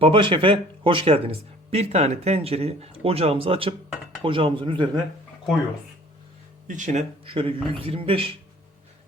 Baba Şef'e hoş geldiniz. Bir tane tencereyi ocağımızı açıp ocağımızın üzerine koyuyoruz. İçine şöyle 125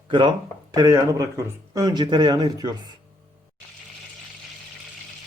gram tereyağını bırakıyoruz. Önce tereyağını eritiyoruz.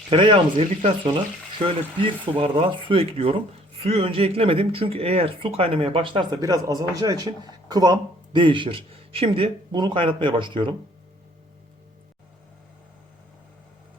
Tereyağımız eridikten sonra şöyle bir su bardağı su ekliyorum. Suyu önce eklemedim çünkü eğer su kaynamaya başlarsa biraz azalacağı için kıvam değişir. Şimdi bunu kaynatmaya başlıyorum.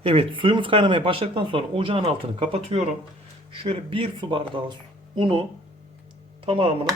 Evet suyumuz kaynamaya başladıktan sonra ocağın altını kapatıyorum. Şöyle bir su bardağı unu tamamını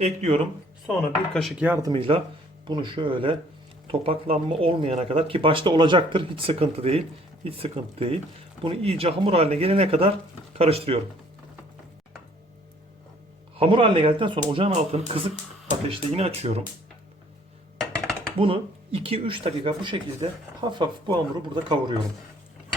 ekliyorum. Sonra bir kaşık yardımıyla bunu şöyle topaklanma olmayana kadar ki başta olacaktır hiç sıkıntı değil. Hiç sıkıntı değil. Bunu iyice hamur haline gelene kadar karıştırıyorum. Hamur haline geldikten sonra ocağın altını kısık ateşte yine açıyorum. Bunu 2-3 dakika bu şekilde hafif hafif bu hamuru burada kavuruyorum.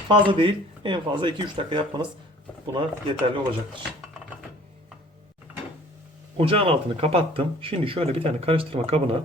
Fazla değil, en fazla 2-3 dakika yapmanız buna yeterli olacaktır. Ocağın altını kapattım. Şimdi şöyle bir tane karıştırma kabına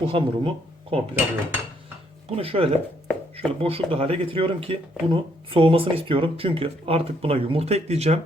bu hamurumu komple alıyorum. Bunu şöyle şöyle boşluklu hale getiriyorum ki bunu soğumasını istiyorum. Çünkü artık buna yumurta ekleyeceğim.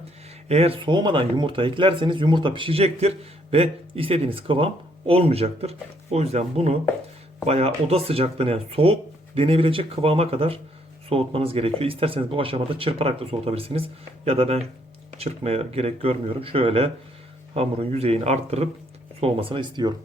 Eğer soğumadan yumurta eklerseniz yumurta pişecektir ve istediğiniz kıvam olmayacaktır. O yüzden bunu bayağı oda sıcaklığına yani soğuk denebilecek kıvama kadar soğutmanız gerekiyor. İsterseniz bu aşamada çırparak da soğutabilirsiniz. Ya da ben çırpmaya gerek görmüyorum. Şöyle hamurun yüzeyini arttırıp soğumasını istiyorum.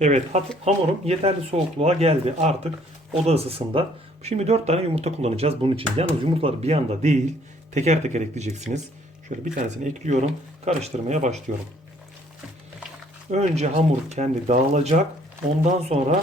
Evet hamurum yeterli soğukluğa geldi artık oda ısısında. Şimdi 4 tane yumurta kullanacağız bunun için. Yalnız yumurtaları bir anda değil teker teker ekleyeceksiniz. Şöyle bir tanesini ekliyorum. Karıştırmaya başlıyorum. Önce hamur kendi dağılacak. Ondan sonra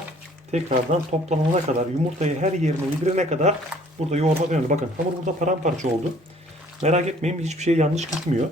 tekrardan toplanana kadar yumurtayı her yerine yedirene kadar burada yoğurmak önemli. Bakın hamur burada paramparça oldu. Merak etmeyin hiçbir şey yanlış gitmiyor.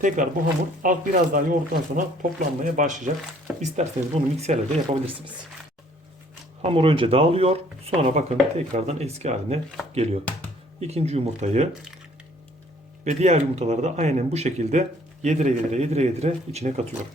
Tekrar bu hamur alt biraz daha yoğurduktan sonra toplanmaya başlayacak. İsterseniz bunu mikserle de yapabilirsiniz. Hamur önce dağılıyor. Sonra bakın tekrardan eski haline geliyor. İkinci yumurtayı ve diğer yumurtaları da aynen bu şekilde yedire yedire yedire yedire içine katıyorum.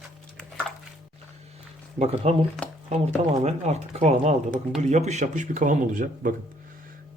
Bakın hamur hamur tamamen artık kıvamı aldı. Bakın böyle yapış yapış bir kıvam olacak. Bakın.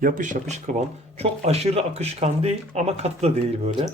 Yapış yapış kıvam. Çok aşırı akışkan değil ama katı da değil böyle.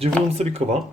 Cıvımsı bir kıvam.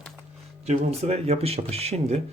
Cıvımsı ve yapış yapış. Şimdi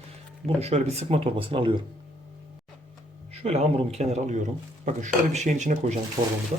bunu şöyle bir sıkma torbasına alıyorum. Şöyle hamurumu kenara alıyorum. Bakın şöyle bir şeyin içine koyacağım torbamı da.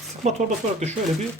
Sıkma torbası olarak da şöyle bir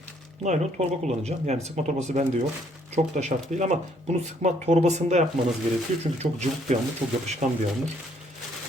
naylon torba kullanacağım. Yani sıkma torbası bende yok. Çok da şart değil ama bunu sıkma torbasında yapmanız gerekiyor. Çünkü çok cıvık bir hamur, çok yapışkan bir hamur.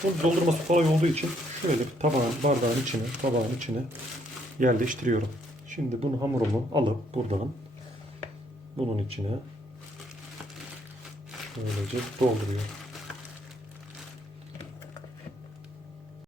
Bunu doldurması kolay olduğu için şöyle tabağın, bardağın içine, tabağın içine yerleştiriyorum. Şimdi bunu hamurumu alıp buradan bunun içine şöylece dolduruyorum.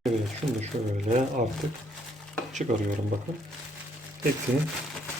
Evet da şöyle artık çıkarıyorum bakın. Hepsinin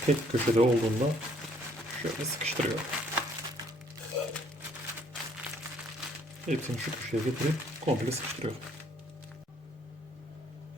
tek köşede olduğunda şöyle sıkıştırıyorum. Hepsini şu köşeye getirip komple sıkıştırıyorum.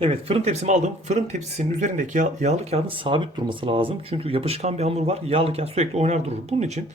Evet fırın tepsimi aldım. Fırın tepsisinin üzerindeki yağ- yağlı kağıdın sabit durması lazım. Çünkü yapışkan bir hamur var. Yağlı kağıt sürekli oynar durur. Bunun için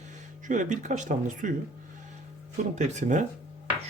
şöyle birkaç damla suyu fırın tepsime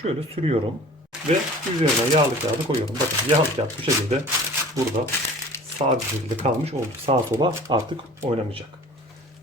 şöyle sürüyorum. Ve üzerine yağlı kağıdı koyuyorum. Bakın yağlı kağıt bu şekilde burada sabit şekilde kalmış oldu. Sağa sola artık oynamayacak.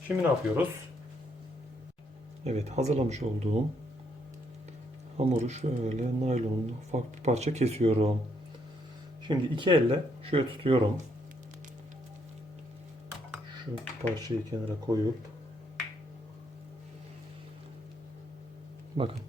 Şimdi ne yapıyoruz? Evet hazırlamış olduğum hamuru şöyle naylonun ufak bir parça kesiyorum. Şimdi iki elle şöyle tutuyorum. Şu parçayı kenara koyup bakın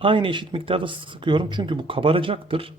aynı eşit miktarda sıkıyorum çünkü bu kabaracaktır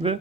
ve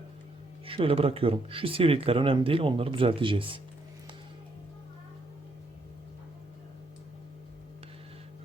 şöyle bırakıyorum. Şu sivrilikler önemli değil onları düzelteceğiz.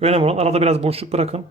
Önemli olan arada biraz boşluk bırakın.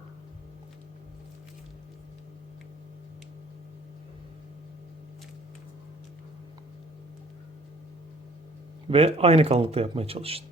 Ve aynı kalınlıkta yapmaya çalışın.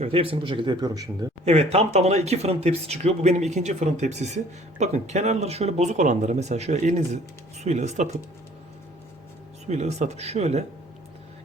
Evet hepsini bu şekilde yapıyorum şimdi. Evet tam tamına iki fırın tepsisi çıkıyor. Bu benim ikinci fırın tepsisi. Bakın kenarları şöyle bozuk olanları mesela şöyle elinizi suyla ıslatıp suyla ıslatıp şöyle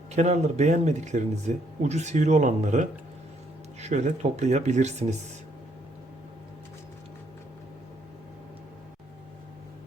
kenarları beğenmediklerinizi, ucu sivri olanları şöyle toplayabilirsiniz.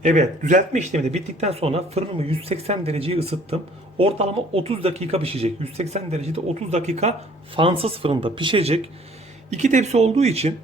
Evet, düzeltme işlemi de bittikten sonra fırınımı 180 dereceye ısıttım. Ortalama 30 dakika pişecek. 180 derecede 30 dakika fansız fırında pişecek. İki tepsi olduğu için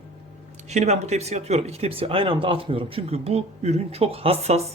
şimdi ben bu tepsiye atıyorum. İki tepsi aynı anda atmıyorum. Çünkü bu ürün çok hassas.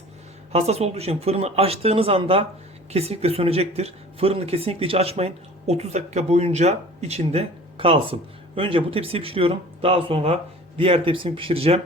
Hassas olduğu için fırını açtığınız anda kesinlikle sönecektir. Fırını kesinlikle hiç açmayın. 30 dakika boyunca içinde kalsın. Önce bu tepsiyi pişiriyorum. Daha sonra diğer tepsimi pişireceğim.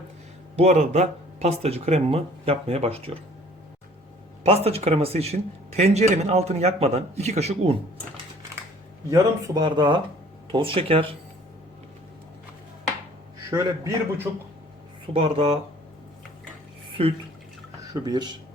Bu arada da pastacı kremamı yapmaya başlıyorum. Pastacı kreması için tenceremin altını yakmadan 2 kaşık un, yarım su bardağı toz şeker, şöyle 1,5 su bardağı süt, şu bir,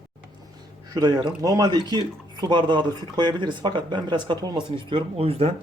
şu da yarım. Normalde 2 su bardağı da süt koyabiliriz fakat ben biraz katı olmasını istiyorum. O yüzden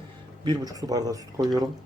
1,5 su bardağı süt koyuyorum.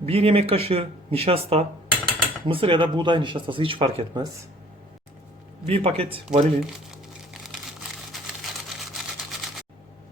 1 yemek kaşığı nişasta, mısır ya da buğday nişastası hiç fark etmez. 1 paket vanilin.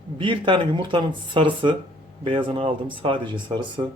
1 tane yumurtanın sarısı, beyazını aldım sadece sarısı.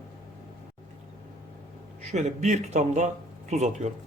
Şöyle bir tutam da tuz atıyorum.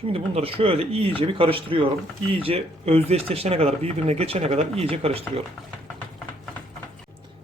Şimdi bunları şöyle iyice bir karıştırıyorum. İyice özdeşleşene kadar, birbirine geçene kadar iyice karıştırıyorum.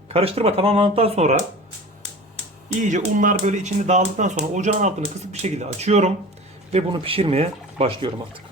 Karıştırma tamamlandıktan sonra iyice unlar böyle içinde dağıldıktan sonra ocağın altını kısık bir şekilde açıyorum ve bunu pişirmeye başlıyorum artık.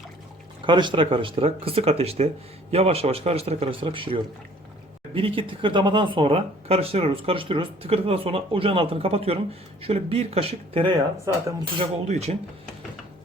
Karıştıra karıştıra kısık ateşte yavaş yavaş karıştıra karıştıra pişiriyorum. Bir iki tıkırdamadan sonra karıştırıyoruz, karıştırıyoruz. Tıkırdadan sonra ocağın altını kapatıyorum. Şöyle bir kaşık tereyağı, zaten bu sıcak olduğu için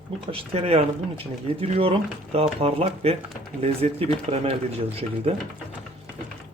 bu kaşık tereyağını bunun içine yediriyorum. Daha parlak ve lezzetli bir krema elde edeceğiz bu şekilde.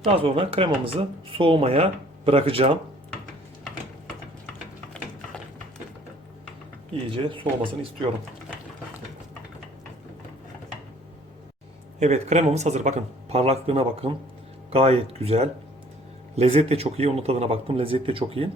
Daha sonra kremamızı soğumaya bırakacağım. İyice soğumasını istiyorum. Evet kremamız hazır. Bakın parlaklığına bakın. Gayet güzel. Lezzet de çok iyi. Onun tadına baktım. Lezzet de çok iyi.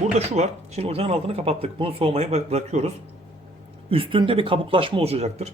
Burada şu var. Şimdi ocağın altını kapattık. Bunu soğumaya bırak- bırakıyoruz. Üstünde bir kabuklaşma oluşacaktır.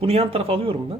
Bunu yan tarafa alıyorum ben.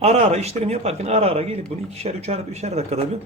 Ara ara işlerimi yaparken ara ara gelip bunu ikişer, üçer, üçer dakikada bir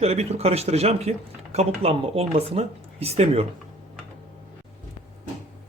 şöyle bir tur karıştıracağım ki kabuklanma olmasını istemiyorum.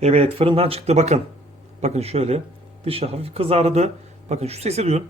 Evet fırından çıktı bakın. Bakın şöyle dışı hafif kızardı. Bakın şu sesi duyun.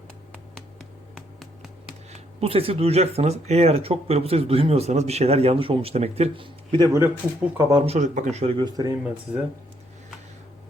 Bu sesi duyacaksınız. Eğer çok böyle bu sesi duymuyorsanız bir şeyler yanlış olmuş demektir. Bir de böyle puf puf kabarmış olacak. Bakın şöyle göstereyim ben size.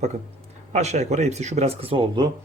Bakın aşağı yukarı hepsi şu biraz kısa oldu.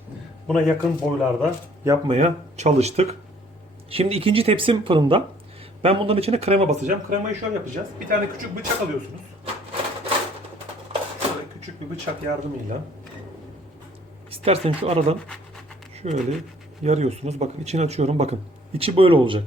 Buna yakın boylarda yapmaya çalıştık. Şimdi ikinci tepsim fırında. Ben bunların içine krema basacağım. Kremayı şöyle yapacağız. Bir tane küçük bıçak alıyorsunuz. Küçük bir bıçak yardımıyla. İstersen şu aradan şöyle yarıyorsunuz. Bakın içini açıyorum. Bakın içi böyle olacak.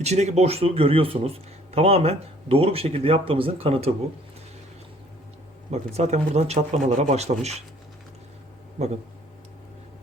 İçindeki boşluğu görüyorsunuz. Tamamen doğru bir şekilde yaptığımızın kanıtı bu. Bakın zaten buradan çatlamalara başlamış. Bakın.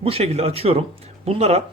Bu şekilde açıyorum. Bunlara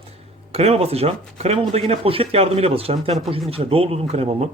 krema basacağım. Kremamı da yine poşet yardımıyla basacağım. Bir tane poşetin içine doldurdum kremamı.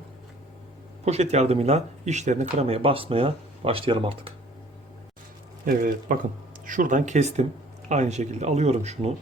Poşet yardımıyla işlerini kremaya basmaya başlayalım artık. Evet bakın. Şuradan kestim. Aynı şekilde alıyorum şunu.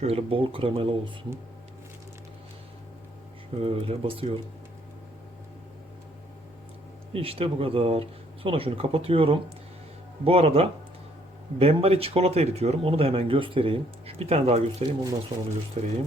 Şöyle bol kremalı olsun. Şöyle basıyorum. İşte bu kadar. Sonra şunu kapatıyorum. Bu arada benmari çikolata eritiyorum. Onu da hemen göstereyim. Şu bir tane daha göstereyim. Ondan sonra onu göstereyim.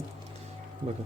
Bakın.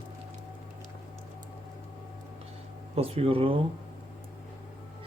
Basıyorum.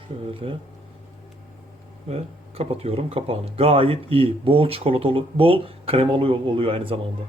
Şöyle. Ve kapatıyorum kapağını. Gayet iyi. Bol çikolatalı, bol kremalı oluyor aynı zamanda.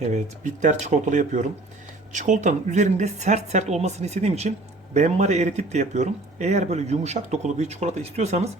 Evet, bitter çikolatalı yapıyorum. Çikolatanın üzerinde sert sert olmasını istediğim için benmari eritip de yapıyorum. Eğer böyle yumuşak dokulu bir çikolata istiyorsanız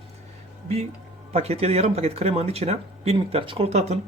bir paket ya da yarım paket kremanın içine bir miktar çikolata atın.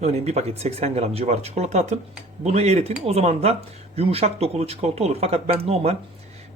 Örneğin bir paket 80 gram civarı çikolata atın. Bunu eritin. O zaman da yumuşak dokulu çikolata olur. Fakat ben normal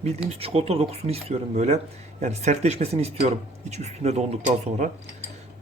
bildiğimiz çikolata dokusunu istiyorum böyle. Yani sertleşmesini istiyorum iç üstüne donduktan sonra.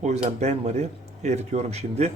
O yüzden benmari eritiyorum şimdi.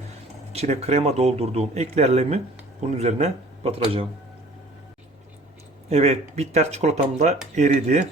İçine krema doldurduğum eklerlemi bunun üzerine batıracağım. Evet, bitter çikolatam da eridi.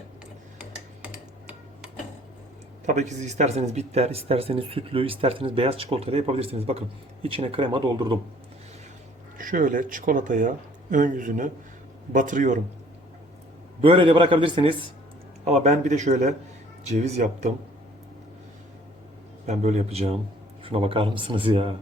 Tabii ki siz isterseniz bitter, isterseniz sütlü, isterseniz beyaz çikolatayla yapabilirsiniz. Bakın, içine krema doldurdum. Şöyle çikolataya ön yüzünü batırıyorum. Böyle de bırakabilirsiniz. Ama ben bir de şöyle ceviz yaptım. Ben böyle yapacağım. Şuna bakar mısınız ya?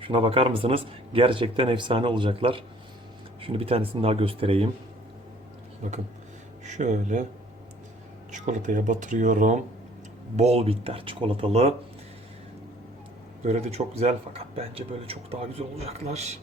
Şuna bakar mısınız? Gerçekten efsane olacaklar. Şimdi bir tanesini daha göstereyim. Bakın. Şöyle çikolataya batırıyorum. Bol bitter çikolatalı. Böyle de çok güzel fakat bence böyle çok daha güzel olacaklar.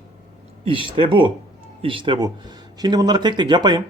İşte bu. İşte bu. Şimdi bunları tek tek yapayım.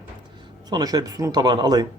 Sonra şöyle bir sunum tabağına alayım.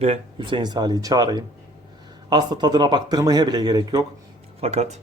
Ve Hüseyin Salih'i çağırayım. Aslında tadına baktırmaya bile gerek yok. Fakat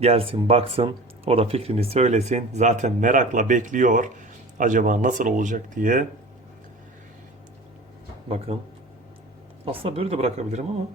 gelsin baksın. O da fikrini söylesin. Zaten merakla bekliyor. Acaba nasıl olacak diye. Bakın. Aslında böyle de bırakabilirim ama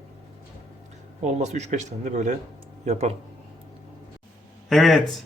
olmazsa 3-5 tane de böyle yaparım. Evet.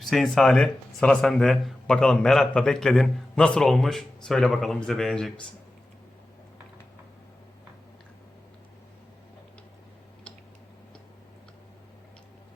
Hüseyin Salih sıra sende. Bakalım merakla bekledin. Nasıl olmuş? Söyle bakalım bize beğenecek misin?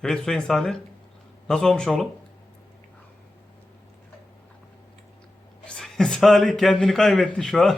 Evet Hüseyin Salih. Nasıl olmuş oğlum? Hüseyin Salih kendini kaybetti şu an.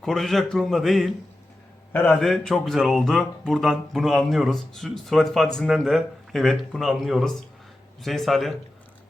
Konuşacak durumda değil. Herhalde çok güzel oldu. Buradan bunu anlıyoruz. Su- Surat ifadesinden de evet bunu anlıyoruz. Hüseyin Salih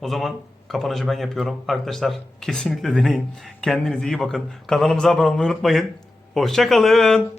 o zaman kapanışı ben yapıyorum. Arkadaşlar kesinlikle deneyin. Kendinize iyi bakın. Kanalımıza abone olmayı unutmayın. Hoşçakalın.